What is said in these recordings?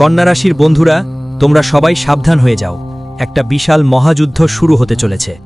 কন্যারাশির বন্ধুরা, তোমরা সবাই সাবধান হয়ে যাও। একটা বিশাল মহাযুদ্ধ শুরু হতে চলেছে।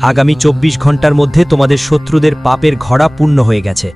আগামী চব্বিশ ঘণ্টার মধ্যে তোমাদের শত্রুদের পাপের ঘড়া পূর্ণ হয়ে গেছে।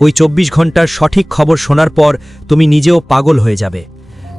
ওই চব্বিশ ঘণ্টার সঠিক খবর শোনার পর তুমি নিজেও পাগল হয়ে যাবে।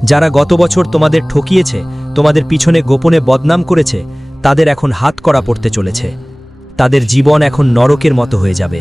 যারা গত বছর তোমাদের ঠকিয়েছে, তোমাদের পিছনে গোপনে বদনাম করেছে, তাদের এখন হাত করা পড়তে চলেছে। তাদের জীবন এখন নরকের মতো হয়ে যাবে।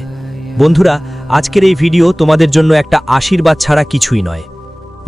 বন্ধুরা, আজকের এই ভিডিও তোমাদের জন্য একটা আশীর্বাদ ছাড়া কিছুই নয়।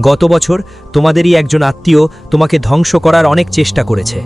গত বছর তোমাদেরই একজন আত্মীয় তোমাকে ধ্বংস করার অনেক চেষ্টা করেছে।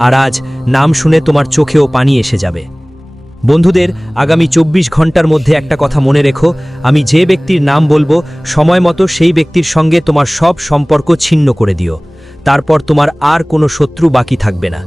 আর আজ নাম শুনে তোমার চোখেও পানি এসে যাবে। বন্ধুদের, আগামী চব্বিশ ঘণ্টার মধ্যে একটা কথা মনে রেখো, আমি যে ব্যক্তির নাম বলব, সময় মতো সেই ব্যক্তির সঙ্গে তোমার সব সম্পর্ক ছিন্ন করে দিও। তারপর তোমার আর কোনো শত্রু বাকি থাকবে না।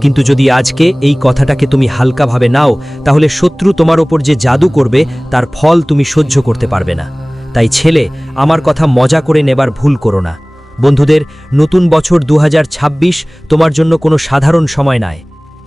কিন্তু যদি আজকে এই কথাটাকে তুমি হালকাভাবে নাও, তাহলে শত্রু তোমার ওপর যে জাদু করবে, তার ফল তুমি সহ্য করতে পারবে না। তাই ছেলে, আমার কথা মজা করে নেবার ভুল করো না। বন্ধুদের, নতুন বছর দু হাজার ছাব্বিশ তোমার জন্য কোনো সাধারণ সময় নয়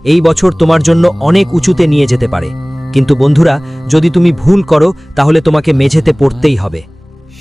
এই বছর তোমার জন্য অনেক উঁচুতে নিয়ে যেতে পারে। কিন্তু বন্ধুরা, যদি তুমি ভুল করো, তাহলে তোমাকে মেঝেতে পড়তেই হবে।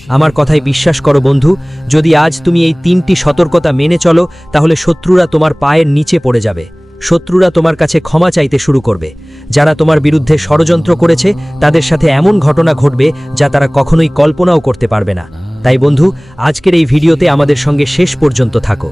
আমার কথায় বিশ্বাস করো বন্ধু, যদি আজ তুমি এই তিনটি সতর্কতা মেনে চলো, তাহলে শত্রুরা তোমার পায়ের নিচে পড়ে যাবে। শত্রুরা তোমার কাছে ক্ষমা চাইতে শুরু করবে। যারা তোমার বিরুদ্ধে ষড়যন্ত্র করেছে, তাদের সাথে এমন ঘটনা ঘটবে যা তারা কখনোই কল্পনাও করতে পারবে না। তাই বন্ধু, আজকের এই ভিডিওতে আমাদের সঙ্গে শেষ পর্যন্ত থাকো।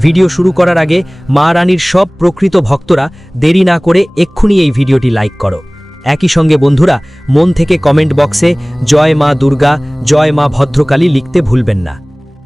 ভিডিও শুরু করার আগে মা রানীর সব প্রকৃত ভক্তরা দেরি না করে এক্ষুনি এই ভিডিওটি লাইক করো। একই সঙ্গে বন্ধুরা, মন থেকে কমেন্ট বক্সে জয় মা দুর্গা, জয় মা ভদ্রকালী লিখতে ভুলবেন না।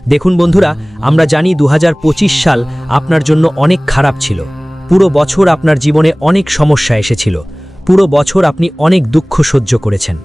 দেখুন বন্ধুরা, আমরা জানি দু হাজার পঁচিশ সাল আপনার জন্য অনেক খারাপ ছিল। পুরো বছর আপনার জীবনে অনেক সমস্যা এসেছিল। পুরো বছর আপনি অনেক দুঃখ সহ্য করেছেন।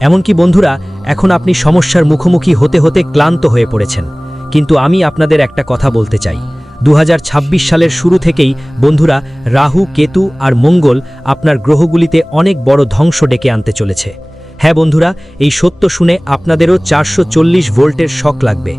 এমনকি বন্ধুরা, এখন আপনি সমস্যার মুখোমুখি হতে হতে ক্লান্ত হয়ে পড়েছেন। কিন্তু আমি আপনাদের একটা কথা বলতে চাই। দু হাজার ছাব্বিশ সালের শুরু থেকেই, বন্ধুরা, রাহু, কেতু আর মঙ্গল আপনার গ্রহগুলিতে অনেক বড় ধ্বংস ডেকে আনতে চলেছে। হ্যাঁ বন্ধুরা, এই সত্য শুনে আপনাদেরও চারশো চল্লিশ ভোল্টের শক লাগবে।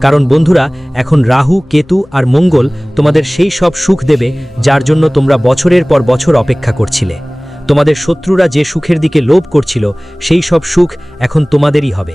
কারণ বন্ধুরা, এখন রাহু, কেতু আর মঙ্গল তোমাদের সেই সব সুখ দেবে যার জন্য তোমরা বছরের পর বছর অপেক্ষা করছিলে। তোমাদের শত্রুরা যে সুখের দিকে লোভ করছিল, সেই সব সুখ এখন তোমাদেরই হবে।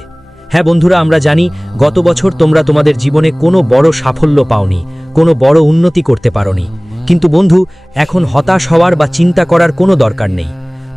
হ্যাঁ বন্ধুরা, আমরা জানি গত বছর তোমরা তোমাদের জীবনে কোনো বড় সাফল্য পাওনি, কোনো বড় উন্নতি করতে পারোনি। কিন্তু বন্ধু, এখন হতাশ হওয়ার বা চিন্তা করার কোনো দরকার নেই।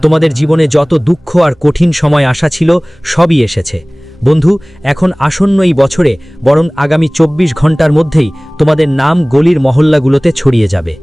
তোমাদের জীবনে যত দুঃখ আর কঠিন সময় আসা ছিল, সবই এসেছে। বন্ধু, এখন আসন্ন এই বছরে, বরং আগামী চব্বিশ ঘণ্টার মধ্যেই তোমাদের নাম গলির মহল্লাগুলোতে ছড়িয়ে যাবে।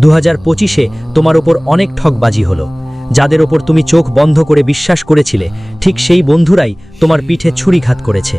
দু হাজার পঁচিশে তোমার ওপর অনেক ঠকবাজি হলো। যাদের ওপর তুমি চোখ বন্ধ করে বিশ্বাস করেছিলে, ঠিক সেই বন্ধুরাই তোমার পিঠে ছুরিঘাত করেছে।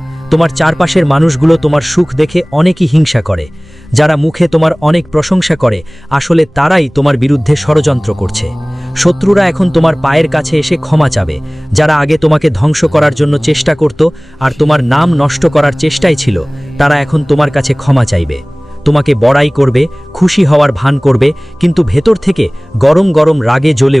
তোমার চারপাশের মানুষগুলো তোমার সুখ দেখে অনেকই হিংসা করে। যারা মুখে তোমার অনেক প্রশংসা করে, আসলে তারাই তোমার বিরুদ্ধে ষড়যন্ত্র করছে। শত্রুরা এখন তোমার পায়ের কাছে এসে ক্ষমা চাবে। যারা আগে তোমাকে ধ্বংস করার জন্য চেষ্টা করত আর তোমার নাম নষ্ট করার চেষ্টাই ছিল, তারা এখন তোমার কাছে ক্ষমা চাইবে। তোমাকে বড়াই করবে, খুশি হওয়ার ভান করবে, কিন্তু ভেতর থেকে গরম গরম রাগে জ্বলে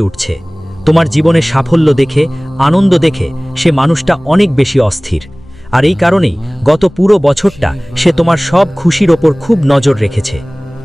উঠছে। তোমার জীবনে সাফল্য দেখে, আনন্দ দেখে সে মানুষটা অনেক বেশি অস্থির। আর এই কারণেই গত পুরো বছরটা সে তোমার সব খুশির ওপর খুব নজর রেখেছে।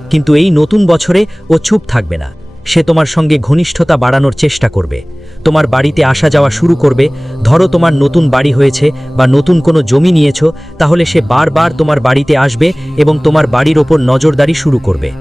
কিন্তু এই নতুন বছরে ও চুপ থাকবে না। সে তোমার সঙ্গে ঘনিষ্ঠতা বাড়ানোর চেষ্টা করবে। তোমার বাড়িতে আসা যাওয়া শুরু করবে। ধরো তোমার নতুন বাড়ি হয়েছে বা নতুন কোনো জমি নিয়েছো, তাহলে সে বারবার তোমার বাড়িতে আসবে এবং তোমার বাড়ির ওপর নজরদারি শুরু করবে।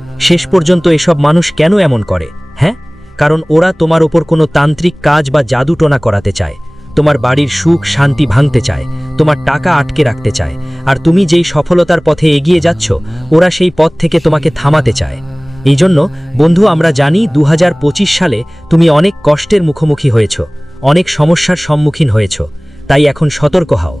শেষ পর্যন্ত এসব মানুষ কেন এমন করে হ্যাঁ? কারণ ওরা তোমার ওপর কোনো তান্ত্রিক কাজ বা জাদুটোনা করাতে চায়। তোমার বাড়ির সুখ, শান্তি ভাঙতে চায়। তোমার টাকা আটকে রাখতে চায়। আর তুমি যেই সফলতার পথে এগিয়ে যাচ্ছ, ওরা সেই পথ থেকে তোমাকে থামাতে চায়। এই জন্য বন্ধু, আমরা জানি দু হাজার পঁচিশ সালে তুমি অনেক কষ্টের মুখোমুখি হয়েছ, অনেক সমস্যার সম্মুখীন হয়েছ। তাই এখন সতর্ক হও।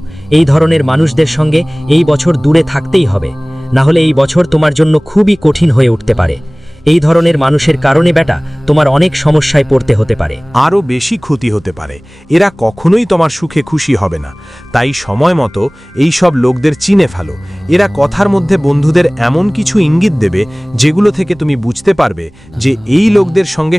এই ধরনের মানুষদের সঙ্গে এই বছর দূরে থাকতেই হবে। না হলে এই বছর তোমার জন্য খুবই কঠিন হয়ে উঠতে পারে। এই ধরনের মানুষের কারণে বেটা তোমার অনেক সমস্যায় পড়তে হতে পারে। আরও বেশি ক্ষতি হতে পারে। এরা কখনোই তোমার সুখে খুশি হবে না। তাই সময় মতো এই সব লোকদের চিনে ফেলো। এরা কথার মধ্যে বন্ধুদের এমন কিছু ইঙ্গিত দেবে যেগুলো থেকে তুমি বুঝতে পারবে যে এই লোকদের সঙ্গে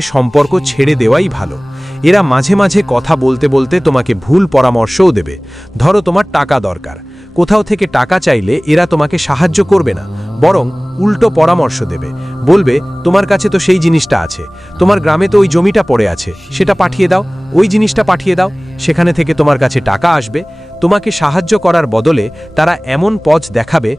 সম্পর্ক ছেড়ে দেওয়াই ভালো। এরা মাঝে মাঝে কথা বলতে বলতে তোমাকে ভুল পরামর্শও দেবে। ধরো তোমার টাকা দরকার। কোথাও থেকে টাকা চাইলে এরা তোমাকে সাহায্য করবে না। বরং উল্টো পরামর্শ দেবে। বলবে, তোমার কাছে তো সেই জিনিসটা আছে। তোমার গ্রামে তো ওই জমিটা পড়ে আছে। সেটা পাঠিয়ে দাও। ওই জিনিসটা পাঠিয়ে দাও। সেখানে থেকে তোমার কাছে টাকা আসবে। তোমাকে সাহায্য করার বদলে তারা এমন পথ দেখাবে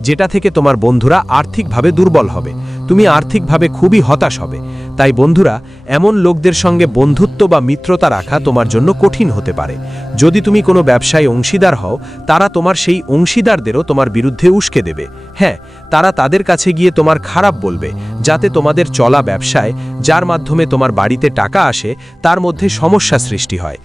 যেটা থেকে তোমার বন্ধুরা আর্থিকভাবে দুর্বল হবে। তুমি আর্থিকভাবে খুবই হতাশ হবে। তাই বন্ধুরা, এমন লোকদের সঙ্গে বন্ধুত্ব বা মিত্রতা রাখা তোমার জন্য কঠিন হতে পারে। যদি তুমি কোনো ব্যবসায় অংশীদার হও, তারা তোমার সেই অংশীদারদেরও তোমার বিরুদ্ধে উস্কে দেবে। হ্যাঁ তারা তাদের কাছে গিয়ে তোমার খারাপ বলবে, যাতে তোমাদের চলা ব্যবসায়, যার মাধ্যমে তোমার বাড়িতে টাকা আসে, তার মধ্যে সমস্যা সৃষ্টি হয়।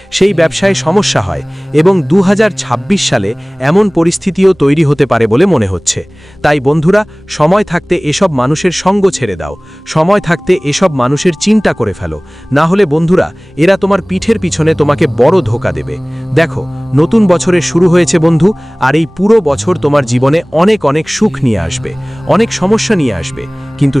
সেই ব্যবসায় সমস্যা হয় এবং দু হাজার ছাব্বিশ সালে এমন পরিস্থিতিও তৈরি হতে পারে বলে মনে হচ্ছে। তাই বন্ধুরা, সময় থাকতে এসব মানুষের সঙ্গ ছেড়ে দাও। সময় থাকতে এসব মানুষের চিন্তা করে ফেলো। না হলে বন্ধুরা, এরা তোমার পিঠের পিছনে তোমাকে বড় ধোকা দেবে। দেখো, নতুন বছরের শুরু হয়েছে বন্ধু, আর এই পুরো বছর তোমার জীবনে অনেক অনেক সুখ নিয়ে আসবে। অনেক সমস্যা নিয়ে আসবে। কিন্তু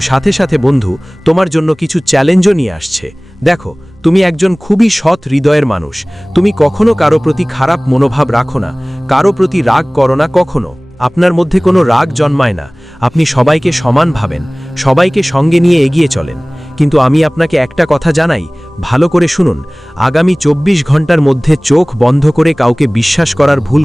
সাথে সাথে বন্ধু, তোমার জন্য কিছু চ্যালেঞ্জও নিয়ে আসছে। দেখো, তুমি একজন খুবই সৎ হৃদয়ের মানুষ। তুমি কখনো কারও প্রতি খারাপ মনোভাব রাখো না। কারও প্রতি রাগ করো না কখনো। আপনার মধ্যে কোনো রাগ জন্মায় না। আপনি সবাইকে সমান ভাবেন, সবাইকে সঙ্গে নিয়ে এগিয়ে চলেন। কিন্তু আমি আপনাকে একটা কথা জানাই, ভালো করে শুনুন। আগামী চব্বিশ ঘণ্টার মধ্যে চোখ বন্ধ করে কাউকে বিশ্বাস করার ভুল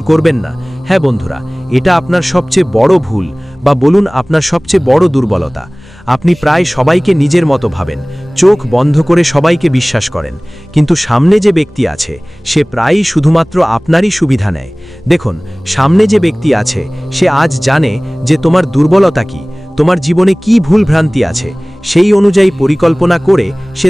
করবেন না। হ্যাঁ বন্ধুরা, এটা আপনার সবচেয়ে বড় ভুল। বা বলুন আপনার সবচেয়ে বড় দুর্বলতা। আপনি প্রায় সবাইকে নিজের মতো ভাবেন, চোখ বন্ধ করে সবাইকে বিশ্বাস করেন। কিন্তু সামনে যে ব্যক্তি আছে, সে প্রায়ই শুধুমাত্র আপনারই সুবিধা নেয়। দেখুন, সামনে যে ব্যক্তি আছে, সে আজ জানে যে তোমার দুর্বলতা কি, তোমার জীবনে কি ভুল ভ্রান্তি আছে। সেই অনুযায়ী পরিকল্পনা করে সে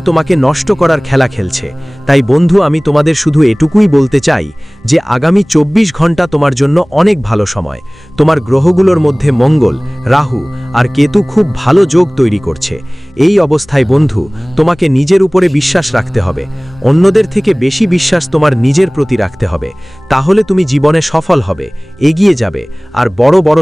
তোমাকে নষ্ট করার খেলা খেলছে। তাই বন্ধু, আমি তোমাদের শুধু এটুকুই বলতে চাই যে আগামী চব্বিশ ঘণ্টা তোমার জন্য অনেক ভালো সময়। তোমার গ্রহগুলোর মধ্যে মঙ্গল, রাহু আর কেতু খুব ভালো যোগ তৈরি করছে। এই অবস্থায় বন্ধু, তোমাকে নিজের উপরে বিশ্বাস রাখতে হবে। অন্যদের থেকে বেশি বিশ্বাস তোমার নিজের প্রতি রাখতে হবে। তাহলে তুমি জীবনে সফল হবে, এগিয়ে যাবে আর বড় বড়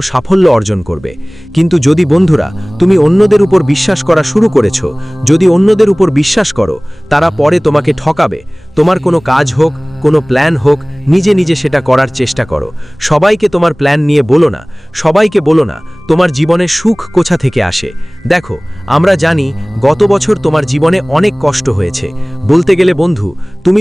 সাফল্য অর্জন করবে। কিন্তু যদি বন্ধুরা, তুমি অন্যদের উপর বিশ্বাস করা শুরু করেছ। যদি অন্যদের উপর বিশ্বাস করো, তারা পরে তোমাকে ঠকাবে। তোমার কোনো কাজ হোক কোনো প্ল্যান হোক, নিজে নিজে সেটা করার চেষ্টা করো। সবাইকে তোমার প্ল্যান নিয়ে বলো না। সবাইকে বলো না, তোমার জীবনে সুখ কোথা থেকে আসে? দেখো, আমরা জানি গত বছর তোমার জীবনে অনেক কষ্ট হয়েছে। বলতে গেলে বন্ধু, তুমি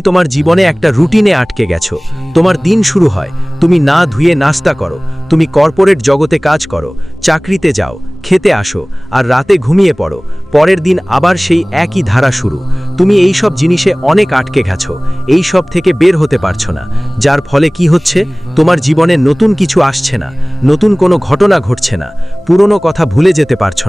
তোমার জীবনে একটা রুটিনে আটকে গেছো। তোমার দিন শুরু হয়, তুমি না ধুয়ে নাস্তা করো, তুমি কর্পোরেট জগতে কাজ করো, চাকরিতে যাও, খেতে আসো, আর রাতে ঘুমিয়ে পড়ো। পরের দিন আবার সেই একই ধারা শুরু। তুমি এই সব জিনিসে অনেক আটকে গেছো। এই সব থেকে বের হতে পারছ না। যার ফলে কি হচ্ছে? তোমার জীবনে নতুন কিছু আসছে না। নতুন কোনো ঘটনা ঘটছে না। পুরনো কথা ভুলে যেতে পারছ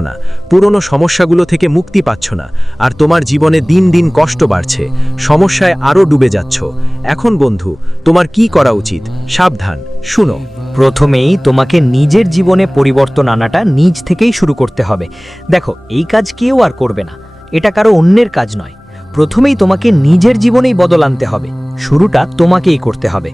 না। পুরনো সমস্যাগুলো থেকে মুক্তি পাচ্ছ না। আর তোমার জীবনে দিন দিন কষ্ট বাড়ছে। সমস্যায় আরও ডুবে যাচ্ছ। এখন বন্ধু, তোমার কি করা উচিত? সাবধান। শুনো। প্রথমেই তোমাকে নিজের জীবনে পরিবর্তন আনাটা নিজ থেকেই শুরু করতে হবে। দেখো, এই কাজ কেউ আর করবে না। এটা কারও অন্যের কাজ নয়। প্রথমেই তোমাকে নিজের জীবনেই বদল আনতে হবে। শুরুটা তোমাকেই করতে হবে।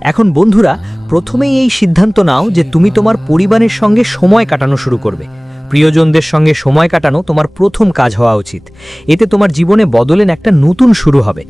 এখন বন্ধুরা, প্রথমেই এই সিদ্ধান্ত নাও যে তুমি তোমার পরিবারের সঙ্গে সময় কাটানো শুরু করবে। প্রিয়জনদের সঙ্গে সময় কাটানো তোমার প্রথম কাজ হওয়া উচিত। এতে তোমার জীবনে বদলেন একটা নতুন শুরু হবে।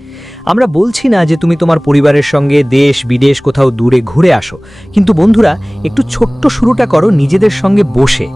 আমরা বলছি না যে তুমি তোমার পরিবারের সঙ্গে দেশ, বিদেশ কোথাও দূরে ঘুরে আসো। কিন্তু বন্ধুরা, একটু ছোট্ট শুরুটা করো নিজেদের সঙ্গে বসে।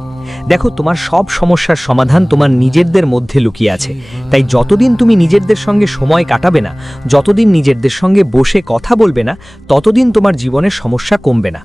দেখো, তোমার সব সমস্যার সমাধান তোমার নিজেদের মধ্যে লুকিয়ে আছে। তাই যতদিন তুমি নিজেদের সঙ্গে সময় কাটাবে না, যতদিন নিজেদের সঙ্গে বসে কথা বলবে না, ততদিন তোমার জীবনের সমস্যা কমবে না।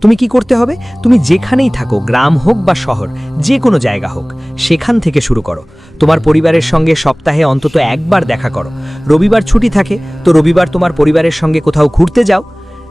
তুমি কি করতে হবে? তুমি যেখানেই থাকো, গ্রাম হোক বা শহর যে কোনো জায়গা হোক, সেখান থেকে শুরু করো। তোমার পরিবারের সঙ্গে সপ্তাহে অন্তত একবার দেখা করো। রবিবার ছুটি থাকে, তো রবিবার তোমার পরিবারের সঙ্গে কোথাও ঘুরতে যাও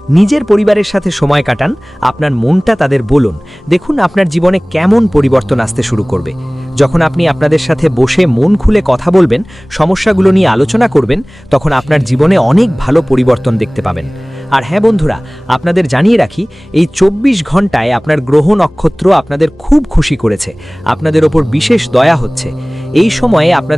নিজের পরিবারের সাথে সময় কাটান, আপনার মনটা তাদের বলুন। দেখুন আপনার জীবনে কেমন পরিবর্তন আসতে শুরু করবে। যখন আপনি আপনাদের সাথে বসে মন খুলে কথা বলবেন, সমস্যাগুলো নিয়ে আলোচনা করবেন, তখন আপনার জীবনে অনেক ভালো পরিবর্তন দেখতে পাবেন। আর হ্যাঁ বন্ধুরা, আপনাদের জানিয়ে রাখি, এই চব্বিশ ঘন্টায় আপনার গ্রহ নক্ষত্র আপনাদের খুব খুশি করেছে। আপনাদের ওপর বিশেষ দয়া হচ্ছে। এই সময়ে আপনার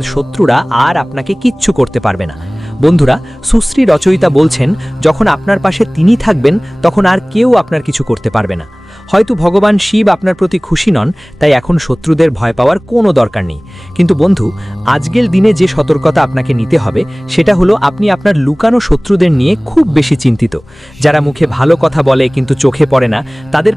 শত্রুরা আর আপনাকে কিচ্ছু করতে পারবে না। বন্ধুরা, সুশ্রী রচয়িতা বলছেন, যখন আপনার পাশে তিনি থাকবেন, তখন আর কেউ আপনার কিছু করতে পারবে না। হয়তো ভগবান শিব আপনার প্রতি খুশি নন, তাই এখন শত্রুদের ভয় পাওয়ার কোনো দরকার নেই। কিন্তু বন্ধু, আজকের দিনে যে সতর্কতা আপনাকে নিতে হবে, সেটা হলো আপনি আপনার লুকানো শত্রুদের নিয়ে খুব বেশি চিন্তিত। যারা মুখে ভালো কথা বলে কিন্তু চোখে পড়ে না, তাদের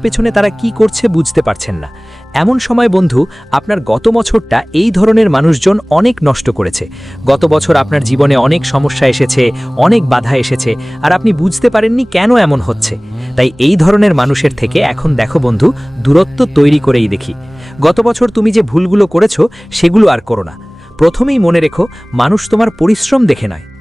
পেছনে তারা কি করছে বুঝতে পারছেন না। এমন সময় বন্ধু, আপনার গত বছরটা এই ধরনের মানুষজন অনেক নষ্ট করেছে। গত বছর আপনার জীবনে অনেক সমস্যা এসেছে, অনেক বাধা এসেছে, আর আপনি বুঝতে পারেননি কেন এমন হচ্ছে। তাই এই ধরনের মানুষের থেকে এখন দেখো বন্ধু, দূরত্ব তৈরি করেই দেখি। গত বছর তুমি যে ভুলগুলো করেছ, সেগুলো আর করো না। প্রথমেই মনে রেখো, মানুষ তোমার পরিশ্রম দেখে নয়।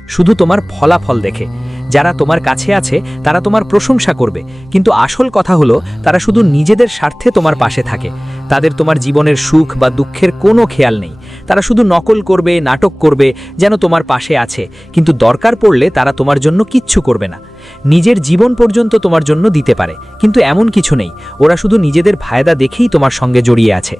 শুধু তোমার ফলাফল দেখে। যারা তোমার কাছে আছে, তারা তোমার প্রশংসা করবে। কিন্তু আসল কথা হলো, তারা শুধু নিজেদের স্বার্থে তোমার পাশে থাকে। তাদের তোমার জীবনের সুখ বা দুঃখের কোনো খেয়াল নেই। তারা শুধু নকল করবে, নাটক করবে, যেন তোমার পাশে আছে। কিন্তু দরকার পড়লে তারা তোমার জন্য কিচ্ছু করবে না। নিজের জীবন পর্যন্ত তোমার জন্য দিতে পারে। কিন্তু এমন কিছু নেই। ওরা শুধু নিজেদের ফায়দা দেখেই তোমার সঙ্গে জড়িয়ে আছে।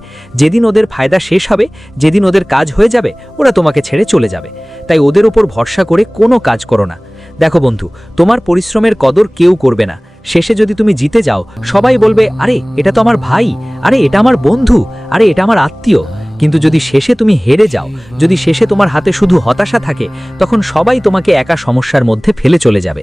যেদিন ওদের ফায়দা শেষ হবে, যেদিন ওদের কাজ হয়ে যাবে, ওরা তোমাকে ছেড়ে চলে যাবে। তাই ওদের ওপর ভরসা করে কোনো কাজ করো না। দেখো বন্ধু, তোমার পরিশ্রমের কদর কেউ করবে না। শেষে যদি তুমি জিতে যাও, সবাই বলবে, আরে, এটা তো আমার ভাই। আরে, এটা আমার বন্ধু। আরে, এটা আমার আত্মীয়। কিন্তু যদি শেষে তুমি হেরে যাও, যদি শেষে তোমার হাতে শুধু হতাশা থাকে, তখন সবাই তোমাকে একা সমস্যার মধ্যে ফেলে চলে যাবে।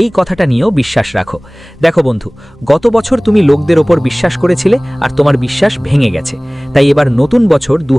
এই কথাটা নিয়েও বিশ্বাস রাখো। দেখো বন্ধু, গত বছর তুমি লোকদের ওপর বিশ্বাস করেছিলে আর তোমার বিশ্বাস ভেঙে গেছে। তাই এবার নতুন বছর দু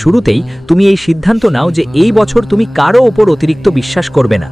শুরুতেই তুমি এই সিদ্ধান্ত নাও যে এই বছর তুমি কারও ওপর অতিরিক্ত বিশ্বাস করবে না।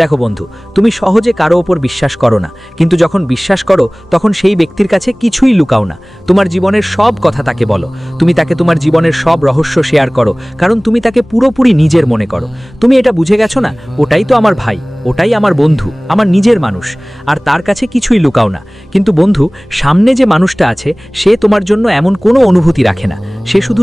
দেখো বন্ধু, তুমি সহজে কারও ওপর বিশ্বাস করো না, কিন্তু যখন বিশ্বাস করো, তখন সেই ব্যক্তির কাছে কিছুই লুকাও না। তোমার জীবনের সব কথা তাকে বলো। তুমি তাকে তোমার জীবনের সব রহস্য শেয়ার করো, কারণ তুমি তাকে পুরোপুরি নিজের মনে করো। তুমি এটা বুঝে গেছো না? ওটাই তো আমার ভাই, ওটাই আমার বন্ধু, আমার নিজের মানুষ। আর তার কাছে কিছুই লুকাও না। কিন্তু বন্ধু, সামনে যে মানুষটা আছে, সে তোমার জন্য এমন কোনো অনুভূতি রাখে না। সে শুধু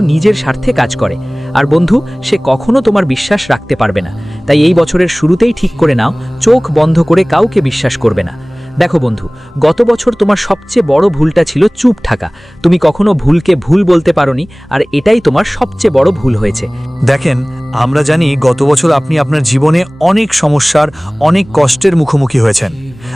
নিজের স্বার্থে কাজ করে। আর বন্ধু, সে কখনো তোমার বিশ্বাস রাখতে পারবে না। তাই এই বছরের শুরুতেই ঠিক করে নাও, চোখ বন্ধ করে কাউকে বিশ্বাস করবে না। দেখো বন্ধু, গত বছর তোমার সবচেয়ে বড় ভুলটা ছিল চুপ থাকা। তুমি কখনো ভুলকে ভুল বলতে পারোনি, আর এটাই তোমার সবচেয়ে বড় ভুল হয়েছে। দেখেন, আমরা জানি গত বছর আপনি আপনার জীবনে অনেক সমস্যার, অনেক কষ্টের মুখোমুখি হয়েছেন।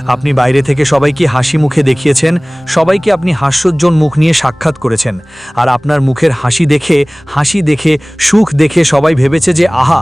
আপনি বাইরে থেকে সবাইকে হাসি মুখে দেখিয়েছেন, সবাইকে আপনি হাস্যোজ্জ্বল মুখ নিয়ে সাক্ষাৎ করেছেন। আর আপনার মুখের হাসি দেখে হাসি দেখে, সুখ দেখে সবাই ভেবেছে যে, আহা,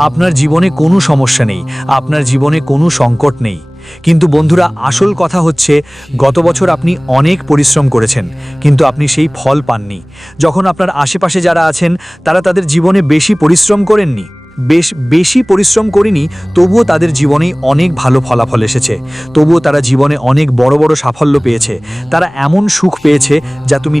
আপনার জীবনে কোনো সমস্যা নেই, আপনার জীবনে কোনো সংকট নেই। কিন্তু বন্ধুরা, আসল কথা হচ্ছে, গত বছর আপনি অনেক পরিশ্রম করেছেন, কিন্তু আপনি সেই ফল পাননি। যখন আপনার আশেপাশে যারা আছেন, তারা তাদের জীবনে বেশি পরিশ্রম করেননি। বেশ বেশি পরিশ্রম করিনি, তবুও তাদের জীবনেই অনেক ভালো ফলাফল এসেছে। তবুও তারা জীবনে অনেক বড় বড় সাফল্য পেয়েছে। তারা এমন সুখ পেয়েছে যা তুমি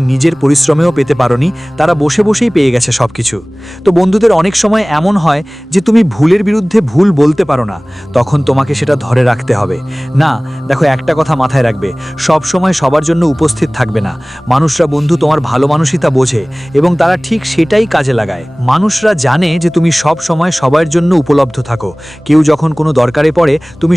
নিজের পরিশ্রমেও পেতে পারোনি, তারা বসে বসেই পেয়ে গেছে সব কিছু তো বন্ধুদের অনেক সময় এমন হয় যে তুমি ভুলের বিরুদ্ধে ভুল বলতে পারো না, তখন তোমাকে সেটা ধরে রাখতে হবে। না, দেখো একটা কথা মাথায় রাখবে, সব সময় সবার জন্য উপস্থিত থাকবে না। মানুষরা বন্ধু তোমার ভালো মানুষই তা বোঝে এবং তারা ঠিক সেটাই কাজে লাগায়। মানুষরা জানে যে তুমি সব সময় সবার জন্য উপলব্ধ থাকো। কেউ যখন কোনো দরকারে পড়ে, তুমি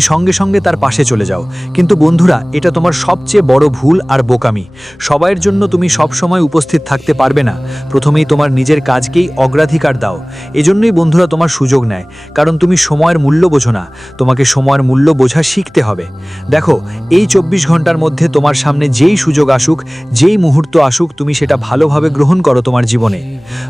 সঙ্গে সঙ্গে তার পাশে চলে যাও। কিন্তু বন্ধুরা, এটা তোমার সবচেয়ে বড় ভুল আর বোকামি। সবাইয়ের জন্য তুমি সব সময় উপস্থিত থাকতে পারবে না। প্রথমেই তোমার নিজের কাজকেই অগ্রাধিকার দাও। এজন্যই বন্ধুরা তোমার সুযোগ নেয়। কারণ তুমি সময়ের মূল্য বোঝো না। তোমাকে সময়ের মূল্য বোঝা শিখতে হবে। দেখো, এই চব্বিশ ঘণ্টার মধ্যে তোমার সামনে যেই সুযোগ আসুক, যেই মুহূর্ত আসুক, তুমি সেটা ভালোভাবে গ্রহণ করো তোমার জীবনে।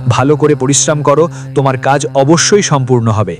ভালো করে পরিশ্রম করো, তোমার কাজ অবশ্যই সম্পূর্ণ হবে।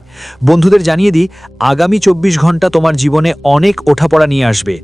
বন্ধুদের জানিয়ে দিই, আগামী চব্বিশ ঘণ্টা তোমার জীবনে অনেক ওঠাপড়া নিয়ে আসবে।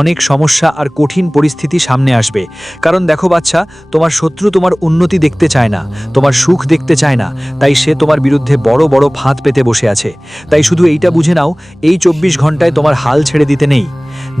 অনেক সমস্যা আর কঠিন পরিস্থিতি সামনে আসবে। কারণ দেখো বাচ্চা, তোমার শত্রু তোমার উন্নতি দেখতে চায় না, তোমার সুখ দেখতে চায় না, তাই সে তোমার বিরুদ্ধে বড় বড় ফাঁদ পেতে বসে আছে। তাই শুধু এইটা বুঝে নাও, এই চব্বিশ ঘন্টায় তোমার হাল ছেড়ে দিতে নেই।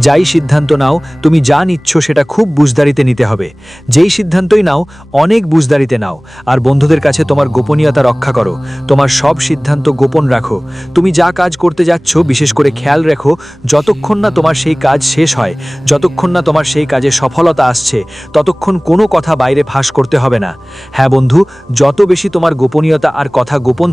যাই সিদ্ধান্ত নাও, তুমি যা নিচ্ছ সেটা খুব বুঝদারিতে নিতে হবে। যেই সিদ্ধান্তই নাও, অনেক বুঝদারিতে নাও। আর বন্ধুদের কাছে তোমার গোপনীয়তা রক্ষা করো। তোমার সব সিদ্ধান্ত গোপন রাখো। তুমি যা কাজ করতে যাচ্ছ, বিশেষ করে খেয়াল রেখো, যতক্ষণ না তোমার সেই কাজ শেষ হয়, যতক্ষণ না তোমার সেই কাজে সফলতা আসছে, ততক্ষণ কোনো কথা বাইরে ফাঁস করতে হবে না। হ্যাঁ বন্ধু, যত বেশি তোমার গোপনীয়তা আর কথা গোপন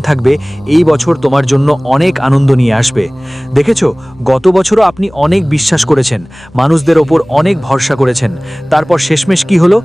থাকবে, এই বছর তোমার জন্য অনেক আনন্দ নিয়ে আসবে। দেখেছ, গত বছরও আপনি অনেক বিশ্বাস করেছেন। মানুষদের ওপর অনেক ভরসা করেছেন। তারপর শেষমেশ কি হলো?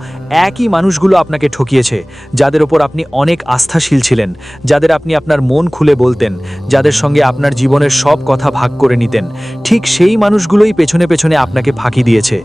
একই মানুষগুলো আপনাকে ঠকিয়েছে, যাদের ওপর আপনি অনেক আস্থাশীল ছিলেন, যাদের আপনি আপনার মন খুলে বলতেন, যাদের সঙ্গে আপনার জীবনের সব কথা ভাগ করে নিতেন। ঠিক সেই মানুষগুলোই পেছনে পেছনে আপনাকে ফাঁকি দিয়েছে।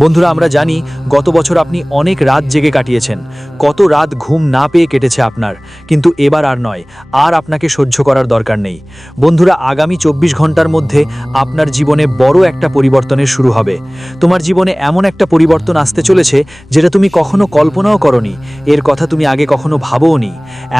বন্ধুরা, আমরা জানি গত বছর আপনি অনেক রাত জেগে কাটিয়েছেন। কত রাত ঘুম না পেয়ে কেটেছে আপনার। কিন্তু এবার আর নয়, আর আপনাকে সহ্য করার দরকার নেই। বন্ধুরা, আগামী চব্বিশ ঘণ্টার মধ্যে আপনার জীবনে বড় একটা পরিবর্তন পরিবর্তনের শুরু হবে। তোমার জীবনে এমন একটা পরিবর্তন আসতে চলেছে যেটা তুমি কখনো কল্পনাও করনি। এর কথা তুমি আগে কখনো ভাবোওনি।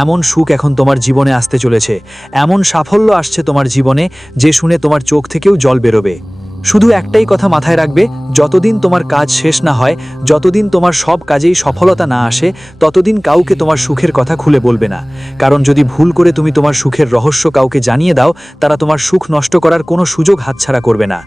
এমন সুখ এখন তোমার জীবনে আসতে চলেছে। এমন সাফল্য আসছে তোমার জীবনে যে শুনে তোমার চোখ থেকেও জল বেরোবে। শুধু একটাই কথা মাথায় রাখবে, যতদিন তোমার কাজ শেষ না হয়, যতদিন তোমার সব কাজেই সফলতা না আসে, ততদিন কাউকে তোমার সুখের কথা খুলে বলবে না। কারণ যদি ভুল করে তুমি তোমার সুখের রহস্য কাউকে জানিয়ে দাও, তারা তোমার সুখ নষ্ট করার কোনো সুযোগ হাতছাড়া করবে না।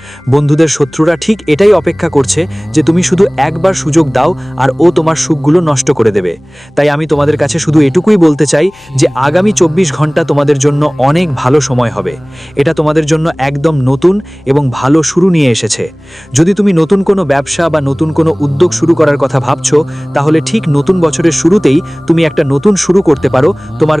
বন্ধুদের শত্রুরা ঠিক এটাই অপেক্ষা করছে যে তুমি শুধু একবার সুযোগ দাও আর ও তোমার সুখগুলো নষ্ট করে দেবে। তাই আমি তোমাদের কাছে শুধু এটুকুই বলতে চাই যে আগামী চব্বিশ ঘণ্টা তোমাদের জন্য অনেক ভালো সময় হবে। এটা তোমাদের জন্য একদম নতুন এবং ভালো শুরু নিয়ে এসেছে। যদি তুমি নতুন কোনো ব্যবসা বা নতুন কোনো উদ্যোগ শুরু করার কথা ভাবছ, তাহলে ঠিক নতুন বছরের শুরুতেই তুমি একটা নতুন শুরু করতে পারো, তোমার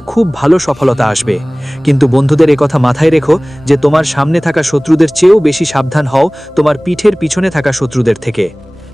খুব ভালো সফলতা আসবে। কিন্তু বন্ধুদের কথা মাথায় রেখো যে তোমার সামনে থাকা শত্রুদের চেয়েও বেশি সাবধান হও, তোমার পিঠের পিছনে থাকা শত্রুদের থেকে।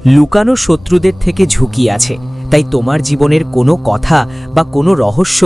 লুকানো শত্রুদের থেকে ঝুঁকি আছে, তাই তোমার জীবনের কোনো কথা বা কোনো রহস্য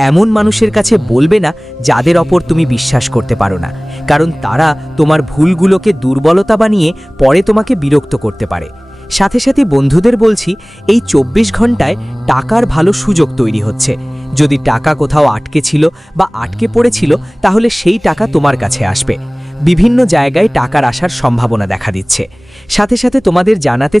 এমন মানুষের কাছে বলবে না যাদের ওপর তুমি বিশ্বাস করতে পারো না, কারণ তারা তোমার ভুলগুলোকে দুর্বলতা বানিয়ে পরে তোমাকে বিরক্ত করতে পারে। সাথে সাথে বন্ধুদের বলছি, এই চব্বিশ ঘন্টায় টাকার ভালো সুযোগ তৈরি হচ্ছে। যদি টাকা কোথাও আটকে ছিল বা আটকে পড়েছিল, তাহলে সেই টাকা তোমার কাছে আসবে। বিভিন্ন জায়গায় টাকার আসার সম্ভাবনা দেখা দিচ্ছে। সাথে সাথে তোমাদের জানাতে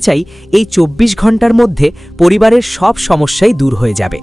চাই, এই চব্বিশ ঘণ্টার মধ্যে পরিবারের সব সমস্যাই দূর হয়ে যাবে।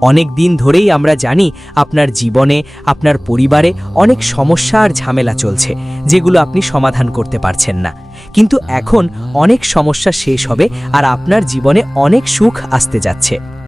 অনেক দিন ধরেই আমরা জানি, আপনার জীবনে, আপনার পরিবারে অনেক সমস্যা আর ঝামেলা চলছে, যেগুলো আপনি সমাধান করতে পারছেন না। কিন্তু এখন অনেক সমস্যা শেষ হবে আর আপনার জীবনে অনেক সুখ আসতে যাচ্ছে।